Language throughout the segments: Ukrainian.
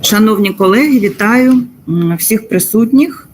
Шановні колеги, вітаю всіх присутніх.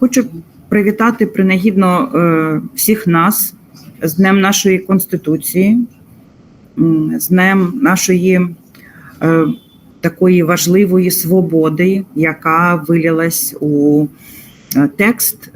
Хочу привітати принагідно е, всіх нас з Днем нашої Конституції, з Днем нашої е, такої важливої свободи, яка вилилась у е, текст.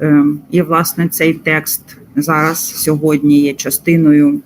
І, власне, цей текст зараз сьогодні є частиною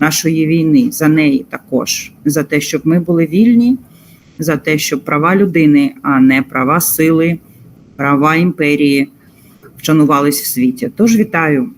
нашої війни за неї також, за те, щоб ми були вільні за те, щоб права людини, а не права сили, права імперії вшанувались в світі. Тож вітаю.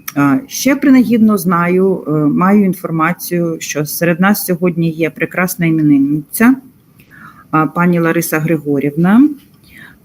Ще принагідно знаю, е, маю інформацію, що серед нас сьогодні є прекрасна іменинниця, пані Лариса Григорівна.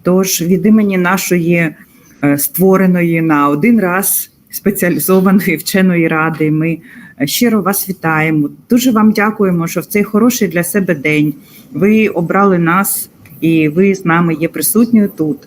Тож від імені нашої е, створеної на один раз спеціалізованої вченої ради, ми щиро вас вітаємо. Дуже вам дякуємо, що в цей хороший для себе день ви обрали нас і ви з нами є присутньою тут.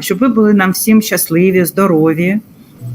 Щоб ви були нам всім щасливі, здорові,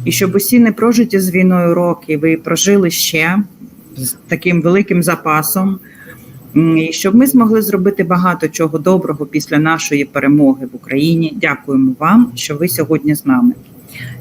і щоб усі не прожиті з війною роки ви прожили ще з таким великим запасом. І щоб ми змогли зробити багато чого доброго після нашої перемоги в Україні. Дякуємо вам, що ви сьогодні з нами.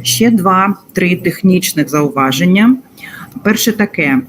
Ще два-три технічних зауваження. Перше таке: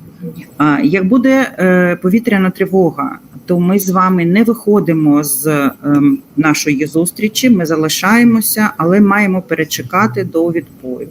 як буде е, повітряна тривога, то ми з вами не виходимо з ем, нашої зустрічі. Ми залишаємося, але маємо перечекати до відбою.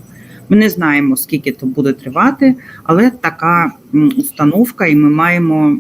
Ми не знаємо, скільки то буде тривати, але така установка, і ми маємо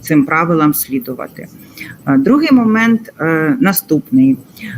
цим правилам слідувати. Другий момент е, наступний: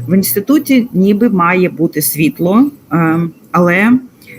в інституті ніби має бути світло, е, але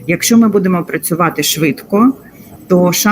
якщо ми будемо працювати швидко, то шанс